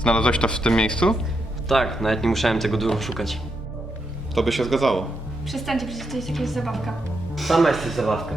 Znalazłeś to w tym miejscu? Tak, nawet nie musiałem tego długo szukać. To by się zgadzało. Przestańcie, przecież to jest jakaś zabawka. Sama jesteś zabawka.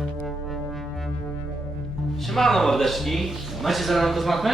Siemano mordeczki, macie zadaną rozmachę?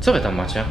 Co wy tam macie?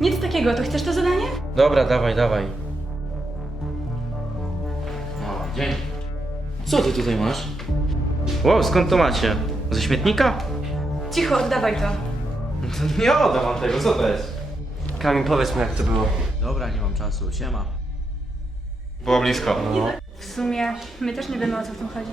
Nic takiego, to chcesz to zadanie? Dobra, dawaj, dawaj. O, dzięki. Co ty tutaj masz? Wow, skąd to macie? Ze śmietnika? Cicho, oddawaj to. To nie oddam wam tego, co to jest? Kamil, powiedz mi jak to było. Dobra, nie mam czasu, siema. Było blisko. W sumie my też nie wiemy o co w tym chodzi.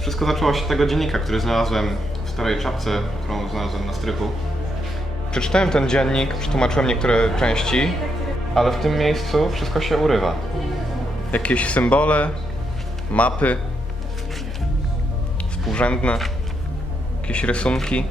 Wszystko zaczęło się od tego dziennika, który znalazłem w starej czapce, którą znalazłem na strychu. Przeczytałem ten dziennik, przetłumaczyłem niektóre części, ale w tym miejscu wszystko się urywa. Jakieś symbole, mapy, współrzędne, jakieś rysunki.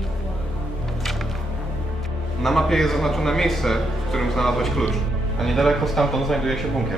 Na mapie jest zaznaczone miejsce, w którym znalazłeś klucz, a niedaleko stamtąd znajduje się bunkier.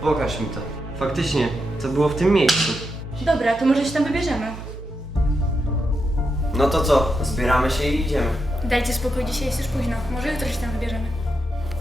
Pokaż mi to. Faktycznie, to było w tym miejscu. Dobra, to może się tam wybierzemy. No to co? Zbieramy się i idziemy. Dajcie spokój, dzisiaj jest już późno. Może jutro się tam wybierzemy.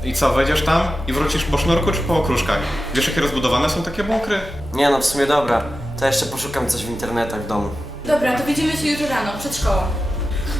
I co, wejdziesz tam i wrócisz po sznurku czy po okruszkach? Wiesz jakie rozbudowane są takie bunkry? Nie no, w sumie dobra. To jeszcze poszukam coś w internetach w domu. Dobra, to widzimy się jutro rano, przed szkołą.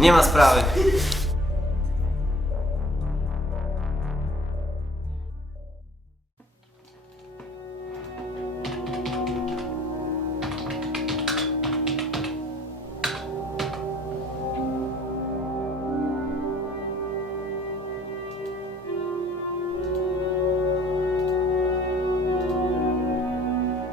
Nie ma sprawy.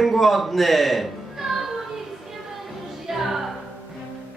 Jestem głodny!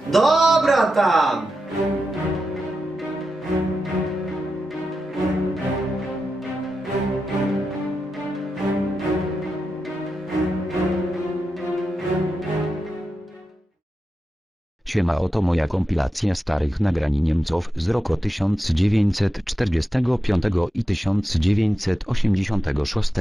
Dobra tam! Siema oto moja kompilacja starych nagrań Niemców z roku 1945 i 1986.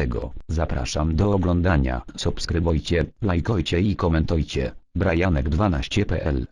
Zapraszam do oglądania, subskrybujcie, lajkujcie i komentujcie. Brajanek12.pl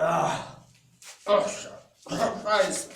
Ach, weiß.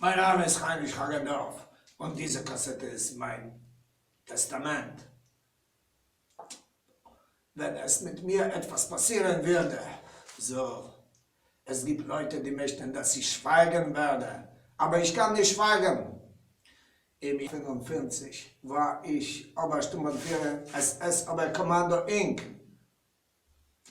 Mein Name ist Heinrich Hagendorf und diese Kassette ist mein Testament. Wenn es mit mir etwas passieren würde, so, es gibt Leute, die möchten, dass ich schweigen werde, aber ich kann nicht schweigen. Im 1945 war ich Obersturmbannführer SS Oberkommando Inc.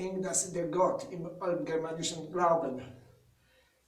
Inc, das der Gott im altgermanischen Glauben.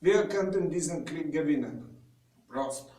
Wir könnten diesen Krieg gewinnen. Prost.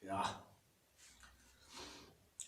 Ja.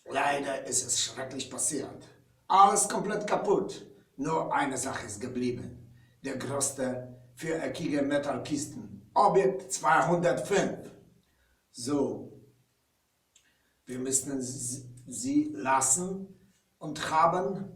Leider ist es schrecklich passiert. Alles komplett kaputt. Nur eine Sache ist geblieben. Der größte viereckige Metallkisten. Objekt 205. So. Wir müssen sie lassen und haben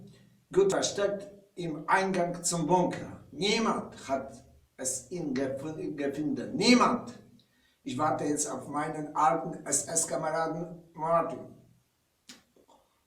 gut versteckt im Eingang zum Bunker. Niemand hat es ihn gef- gefunden. Niemand. Ich warte jetzt auf meinen alten SS-Kameraden Martin.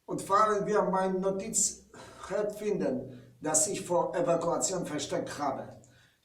Und falls wir mein Notizheft finden, das ich vor Evakuation versteckt habe,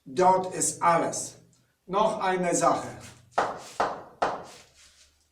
dort ist alles. Noch eine Sache.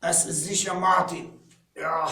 Es ist sicher Martin. Ja.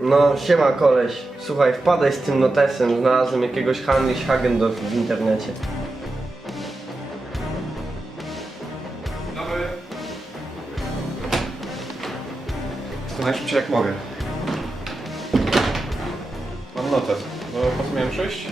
No, siema koleś. Słuchaj, wpadaj z tym notesem. Znalazłem jakiegoś Heinrich Hagendorf w internecie. Najszybciej jak mogę. Mam notes. No po co miałem przyjść?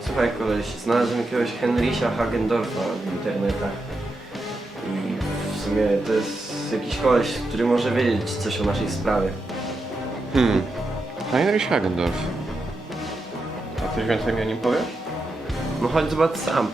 Słuchaj koleś, znalazłem jakiegoś Henrysia Hagendorfa w internetach. I w sumie to jest jakiś koleś, który może wiedzieć coś o naszej sprawie. Hmm. Heinrich Hagendorf. A coś więcej mi o nim powiesz? No chodź zobacz sam.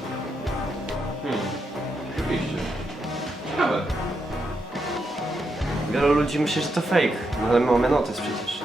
Wielu ludzi myśli, że to fake, no ale mamy notes przecież.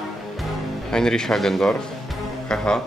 Heinrich Hagendorf. Haha.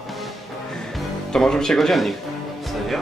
To może być jego dziennik. Serio?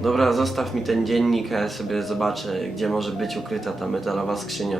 Dobra, zostaw mi ten dziennik, a ja sobie zobaczę, gdzie może być ukryta ta metalowa skrzynia.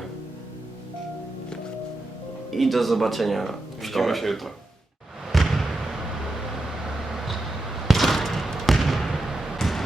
I do zobaczenia w szkole. Widzimy się jutro.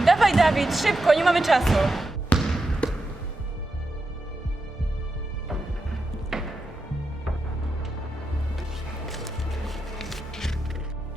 Dawaj, Dawid, szybko, nie mamy czasu.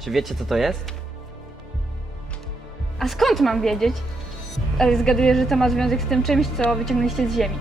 Czy wiecie co to jest? A skąd mam wiedzieć? Ale zgaduję, że to ma związek z tym czymś, co wyciągnęliście z ziemi.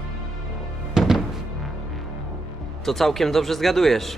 To całkiem dobrze zgadujesz.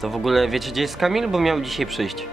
To w ogóle wiecie gdzie jest Kamil, bo miał dzisiaj przyjść.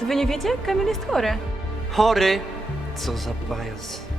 To wy nie wiecie? Kamil jest chory. Chory! Co za pajac.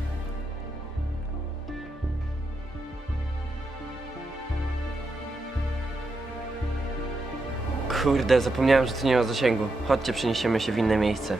Kurde, zapomniałem, że tu nie ma zasięgu. Chodźcie, przeniesiemy się w inne miejsce.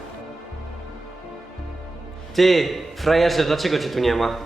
Ty, frajerze, dlaczego cię tu nie ma?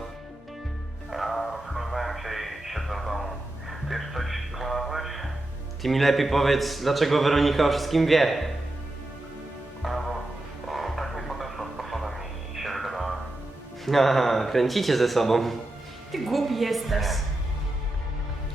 Schowałem się i siedzę w domu. Ty już coś znalazłeś? Ty mi lepiej powiedz, dlaczego Weronika o wszystkim wie. A bo tak mi podeszło sposobem i się wygadała. Aha, kręcicie ze sobą. Ty głupi jesteś.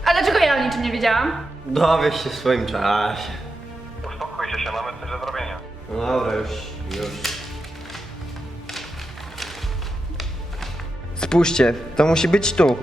A dlaczego ja o niczym nie wiedziałam? Dowiesz się w swoim czasie. Się, mamy coś do zrobienia. No dobra, już, już. Spójrzcie, to musi być tu.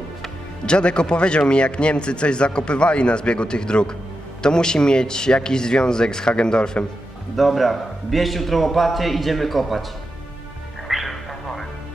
Dziadek opowiedział mi, jak Niemcy coś zakopywali na zbiegu tych dróg. To musi mieć jakiś związek z Hagendorfem. Dobra, bierz jutro łopaty, idziemy kopać.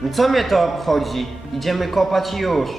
No co mnie to obchodzi? Idziemy kopać i już.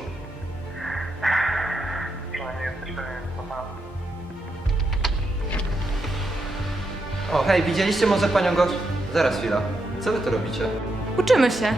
O, hej, widzieliście może panią Gosz? Zaraz chwila. Co wy tu robicie? Uczymy się.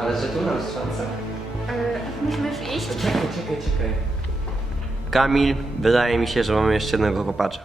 Ale że tu nas szansa. musimy już iść? Czekaj, czekaj, czekaj. Kamil, wydaje mi się, że mamy jeszcze jednego kopacza.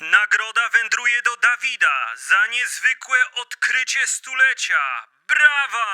Nagroda wędruje do Dawida za niezwykłe odkrycie stulecia. Brawa!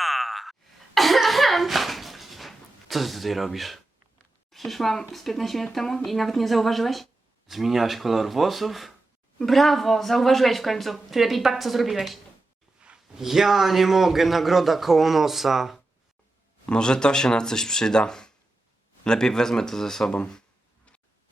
Co ty tutaj robisz? Przyszłam z 15 minut temu i nawet nie zauważyłeś? Zmieniałaś kolor włosów? Brawo, zauważyłeś w końcu. Ty lepiej patrz, co zrobiłeś. Ja nie mogę, nagroda koło nosa. Może to się na coś przyda. Lepiej wezmę to ze sobą.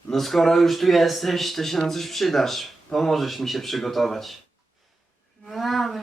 No skoro już tu jesteś, to się na coś przydasz. Pomożesz mi się przygotować. No dobra.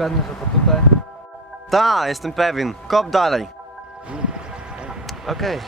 Pewny, że to tutaj? Ta, jestem pewien. Kop dalej. Okej.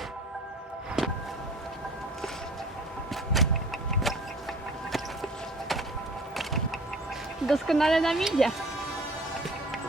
Doskonale nam idzie.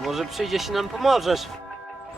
Może przyjdziesz i nam pomożesz.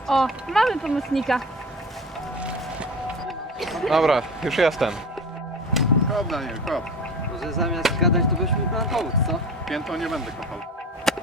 O, mamy pomocnika. Dobra, już jestem. Kop, Daniel, kop. Może zamiast gadać, to byś mógł nam pomóc, co? Piętą nie będę kopał.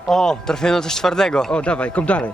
O, trafiłem na coś twardego. O, dawaj, kop dalej.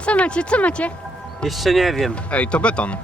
Co macie, co macie? Jeszcze nie wiem. Ej, to beton.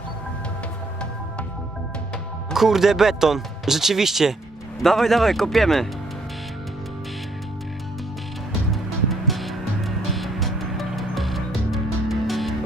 Kurde, beton. Rzeczywiście. Dawaj, dawaj, kopiemy.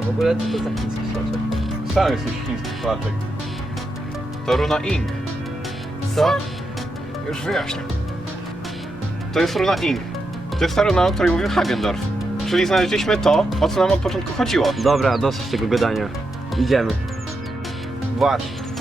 W ogóle co to za chiński szlaczek? Sam jesteś chiński flaczek. To runa Ink. Co? Już wyjaśnię. To jest runa Ing. To jest ta runa, o której mówił Hagendorf. Czyli znaleźliśmy to, o co nam od początku chodziło. Dobra, dosyć tego gadania. Idziemy. Właśnie.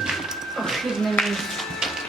Tu strasznie.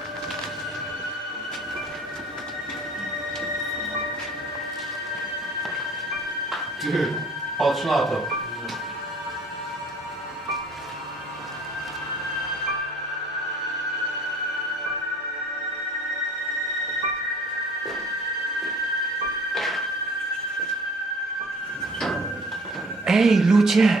Ej, ludzie!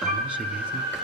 A może jednak...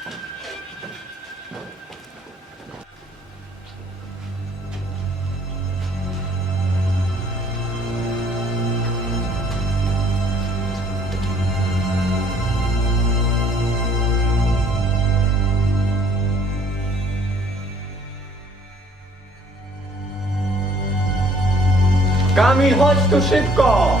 tu szybko!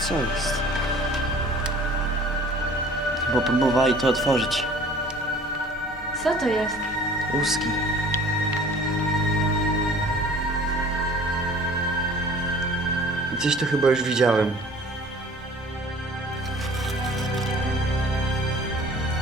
Co jest? Bo próbowali to otworzyć. Co to jest? Łuski. Gdzieś to chyba już widziałem.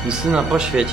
Justyna, poświeć.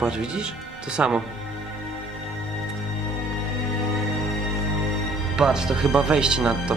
Patrz, widzisz? To samo. Patrz, to chyba wejście nad to.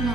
No.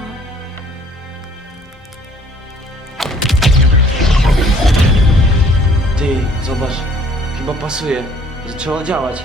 Ty, zobacz. Chyba pasuje. Zaczęło działać.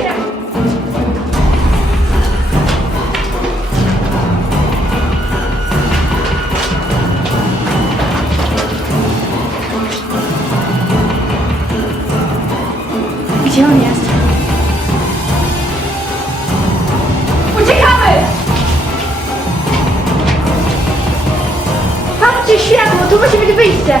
Patrzcie światło, tu musi być wyjście!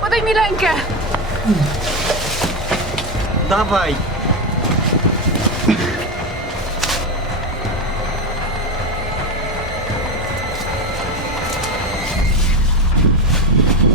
Podaj mi rękę! Dawaj!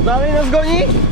Dalej nas goni?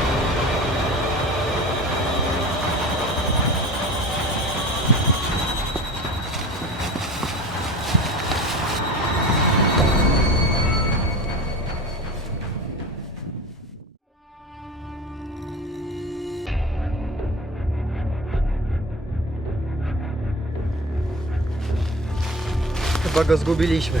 Chyba go zgubiliśmy.